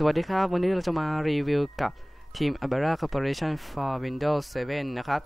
สวัสดีครับ วันนี้เราจะมารีวิวกับทีม Abera Corporation for Windows 7 นะครับ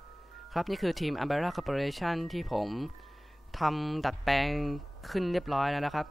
ครับ นี่คือทีม Abera Corporation ที่ผมทำดัดแปลงขึ้นเรียบร้อยแล้วนะครับ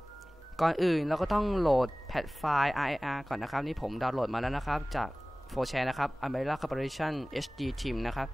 ก่อนอื่นเราก็ต้องโหลดแพทไฟล์ IR ก่อนนะครับ นี่ผมดาวน์โหลดมาแล้วนะครับ จาก f o r c h a r นะครับ Abera Corporation HD Team นะครับ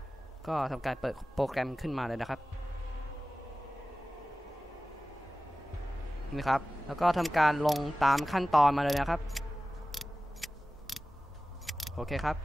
ก็ทำการเปิดโปรแกรมขึ้นมาเลยนะครับนะครับ แล้วก็ทำการลงตามขั้นตอนมาเลยนะครับ โอเคครับ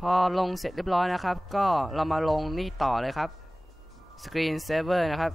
พอลงเสร็จเรียบร้อยนะครับ ก็เรามาลงนี่ต่อเลยครับ Screen Saver นะครับ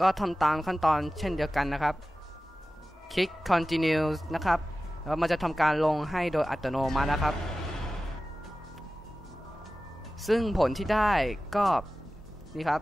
ก็ทำตามขั้นตอนเช่นเดียวกันนะครับ คลิก Continue นะครับ แล้วมันจะทำการลงให้โดยอัตโนมัตินะครับ ซึ่งผลที่ได้ก็นี่ครับ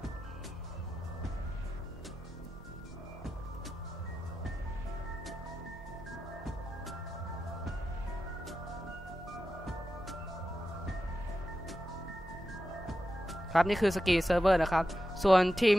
ครับนี่คือสกีเซิร์ฟเวอร์นะครับ ส่วนทีม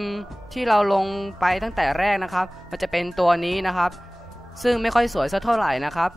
ที่เราลงไปตั้งแต่แรกนะครับ มันจะเป็นตัวนี้นะครับ ซึ่งไม่ค่อยสวยสักเท่าไหร่นะครับ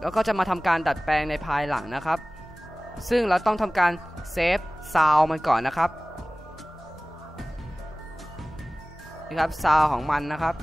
แล้วก็จะมาทำการดัดแปลงในภายหลังนะครับ ซึ่งเราต้องทำการเซฟซาวมันก่อนนะครับนี่ครับซาวของมันนะครับ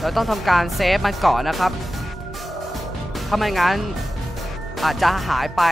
เราต้องทำการเซฟมันก่อนนะครับ ถ้าไม่งั้น อาจจะหายไป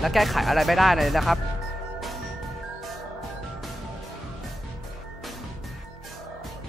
และแก้ไขอะไรไม่ได้เลยนะครับ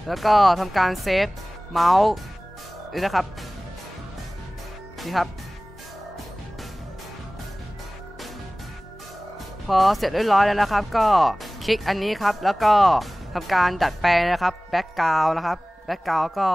แล้วก็ทำการเซฟเมาส์นี่นะครับนี่ครับ พอเสร็จเรียบร้อยแล้วนะครับ ก็คลิกอันนี้ครับแล้วก็ทำการดัดแปลงนะครับแบ็กกราวนะครับแบ็กกราวก็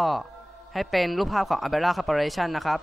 ให้เป็นรูปภาพของ Umbrella Corporation นะครับ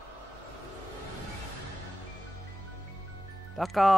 แล้วก็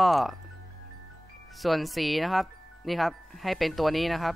ส่วนสีนะครับนี่ครับให้เป็นตัวนี้นะครับ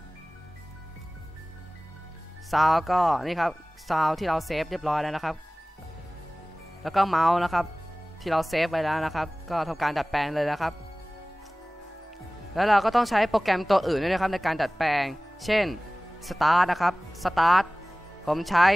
ซาวก็นี่ครับซาวที่เราเซฟเรียบร้อยแล้วนะครับ แล้วก็เมาส์นะครับที่เราเซฟไว้แล้วนะครับ ก็ทำการดัดแปลงเลยนะครับ แล้วเราก็ต้องใช้โปรแกรมตัวอื่นด้วยนะครับในการดัดแปลง เช่น Start นะครับ Start ผมใช้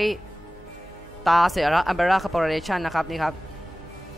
ตาเสียรัก Umbrella Corporation นะครับนี่ครับ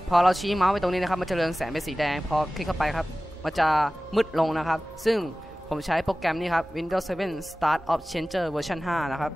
พอเราชี้เมาส์ไปตรงนี้นะครับมันจะเรืองแสงเป็นสีแดง พอคลิกเข้าไปครับมันจะมืดลงนะครับ ซึ่งผมใช้โปรแกรมนี้ครับ Windows 7 Start of Changer Version 5 นะครับ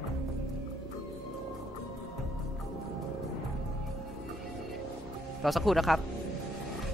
รอสักครู่นะครับ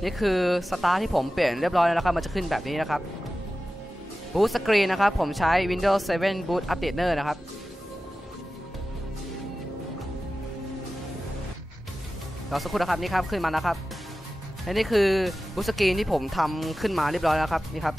นี่คือสตาร์ทที่ผมเปลี่ยนเรียบร้อยแล้วครับ มันจะขึ้นแบบนี้นะครับ Boot Screen นะครับ ผมใช้ Windows 7 Boot Updater นะครับ รอสักครู่นะครับนี่ครับขึ้นมานะครับและนี่คือบูสกรีนที่ผมทำขึ้นมาเรียบร้อยแล้วครับนี่ครับ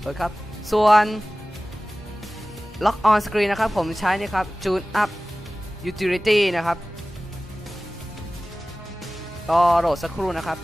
เปิดครับ ส่วน Lock on Screen นะครับผมใช้นี่ครับ Tune Up Utility นะครับก็โหลดสักครู่นะครับ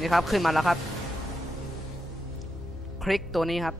นี่ครับ ขึ้นมาแล้วครับ คลิกตัวนี้ครับ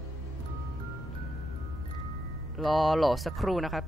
รอโหลดสักครู่นะครับ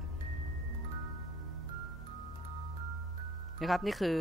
นี่ครับ นี่คือ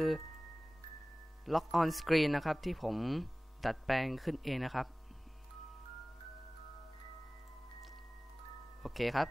Lock on Screen นะครับ ที่ผมดัดแปลงขึ้นเองนะครับ โอเคครับ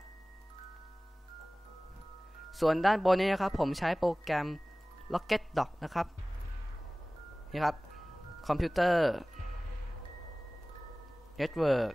ส่วนด้านบนนี้นะครับ ผมใช้โปรแกรม Rocket Dock นะครับ นี่ครับ คอมพิวเตอร์ Network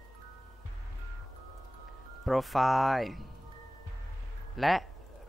Profile และ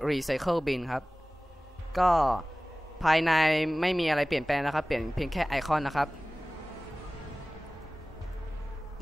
Recycle Bin ครับ ก็ภายในไม่มีอะไรเปลี่ยนแปลงนะครับ เปลี่ยนเพียงแค่ไอคอนนะครับ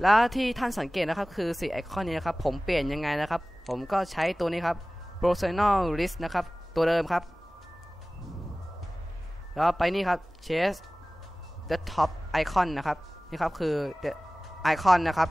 แล้วที่ท่านสังเกตนะครับคือสีไอคอนนี้นะครับ ผมเปลี่ยนยังไงนะครับ ผมก็ใช้ตัวนี้ครับ Personal List นะครับ ตัวเดิมครับ แล้วไปนี่ครับ Chase Desktop Icon นะครับ นี่ครับคือ ไอคอนนะครับ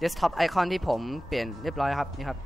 desktop ไอคอนที่ผมเปลี่ยนเรียบร้อยครับนี่ครับ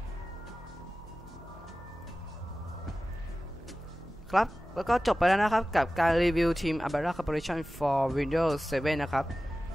ครับแล้วก็จบไปแล้วนะครับกับการรีวิวทีม Abara Corporation for Windows 7 นะครับ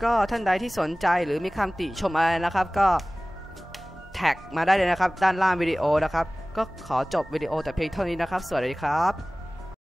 ก็ท่านใดที่สนใจหรือมีคำติชมอะไรนะครับ ก็แท็กมาได้เลยนะครับ ด้านล่างวิดีโอนะครับ ก็ขอจบวิดีโอแต่เพียงเท่านี้นะครับ สวัสดีครับ